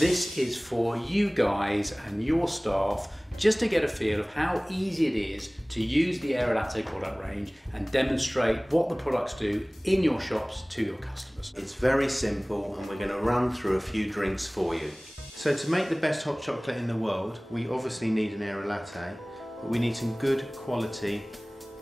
This is for you guys and your staff just to get a feel of how easy it is to use the Aerolatte product range and demonstrate what the products do in your shops to your customers. It's very simple and we're going to run through a few drinks for you. So to make the best hot chocolate in the world, we obviously need an Aerolatte, but we need some good quality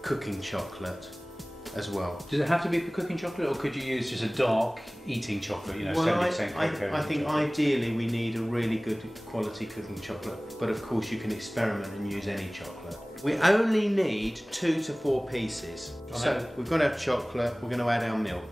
cooking chocolate as well. Does it have to be for cooking chocolate or could you use just a dark eating chocolate, you know, Well, I, 70% I? I think chocolate? ideally we need a really good quality cooking chocolate, but of course you can experiment and use any chocolate. We only need two to four pieces. So we've got our chocolate, we're going to add our milk.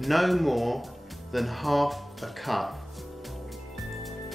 No more than half a cup,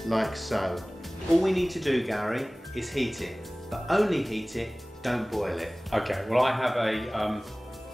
like so. All we need to do, Gary, is heat it, but only heat it, don't boil it. Okay, well I have a, um,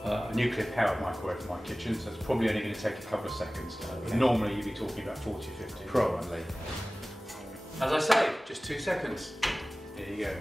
uh, a nuclear powered microwave in my kitchen, so it's probably only going to take a couple of seconds. Okay. Normally you'd be talking about 40, 50. Probably. As I say, just two seconds. There you go.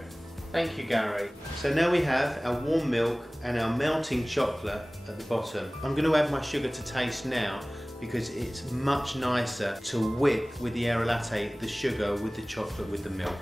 Thank you, Gary. So now we have our warm milk and our melting chocolate at the bottom. I'm going to add my sugar to taste now because it's much nicer to whip with the Aerolatte the sugar with the chocolate with the milk.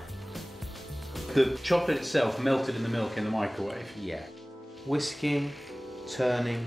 The chocolate itself melted in the milk in the microwave. Yeah. Whisking, turning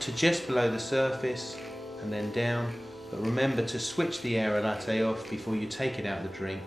to just below the surface and then down. But remember to switch the Aerolatte off before you take it out of the drink,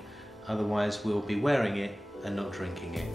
otherwise we'll be wearing it and not drinking it.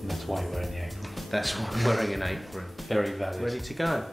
And that's why you're wearing the apron. That's why I'm wearing an apron. Very valid. Ready to go.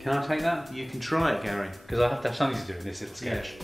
Can I take that? You can try it, Gary. Because I have to have something to do in this little Yeah. sketch.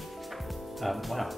Um, wow.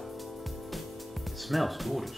It smells gorgeous.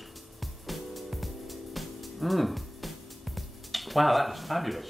Mmm. Wow, that was fabulous.